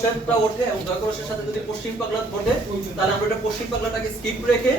সেটটা ওঠে এবং জয়করসের সাথে যদি পশ্চিম পাগলা ঘটে তাহলে আমরা এটা পশ্চিম পাগলাটাকে স্কিপ রেখে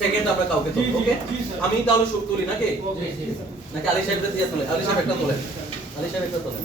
সেকেন্ড আমরা কাউকে তুলব ওকে আমি তাহলে শুরু তুলি নাকি? নাকি আলী সাহেবকে দিয়ে তোলে? আলী সাহেব একটা তোলে। আলী সাহেব একটা তোলে।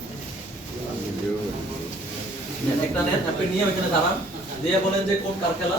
একটা নেন আপনি নিয়ে ওইখানে দাঁড়ান। দিয়ে বলেন যে কোন কার খেলা?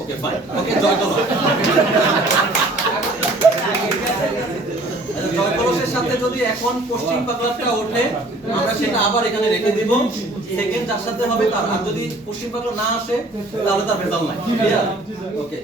ওকে ফাইন ওকে জয় কলস আচ্ছা, জয় কলসের সাথে যদি এখন পশ্চিম পাগলাটা ওঠে, আমরা সেটা আবার এখানে রেখে দিব। সেকেন্ড যার সাথে হবে তার, আর যদি পশ্চিম না আসে, তাহলে তার ভেজাল নাই। ওকে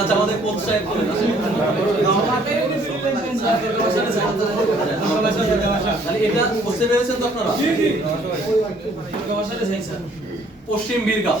আচ্ছা আপনারা? পশ্চিম বীরগাঁও।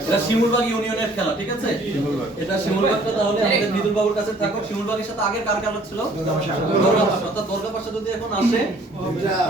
এটা শিমুলবাগ ইউনিয়নের খেলা ঠিক আছে? এটা শিমুলবাগটা তাহলে আমাদের নিদুল বাবুর কাছে থাকো শিমুলবাগের সাথে আগে কার খেলা ছিল অর্থাৎ দর্গা পাশা যদি এখন আসে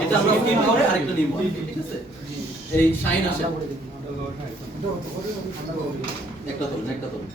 এটা আমরা স্কিপ করে আরেকটা নিব ঠিক আছে? এই শাইন আসে। একটা তোলেন একটা তোলেন।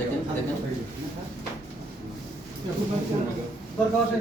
দেখেন দেখেন। ঠিক আছে।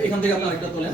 এখান থেকে আপনার একটা তোলেন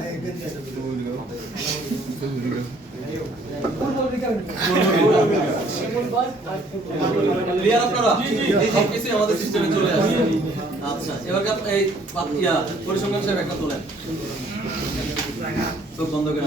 ক্লিয়ার আপনারা আমাদের সিস্টেমে চলে আসছে। আচ্ছা এবার এই বাদ- পরিসংখ্যান সাহেব একটা তোলেন। চোখ বন্ধ করে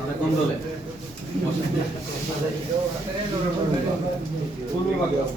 আরে কোন দলে?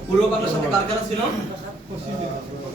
পূর্ব বাংলার সাথে কার কারা ছিল?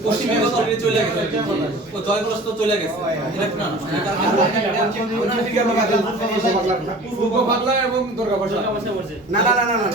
পশ্চিম অলরেডি চলে গেছে। ও চলে গেছে। এটা না না, মানে? পূর্ব বাংলা এবং দুর্গা না না না না।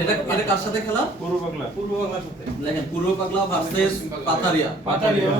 এটা এটা কার সাথে খেলা পূর্ব বাংলার সাথে দেখেন পূর্ব পাগলা ভার্সেস পাতারিয়া পাতালিয়া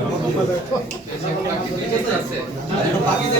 ঠিক আছে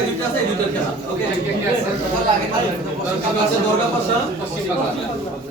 দুটো আছে খেলা ওকে আছে দুর্গা পাশা ও ও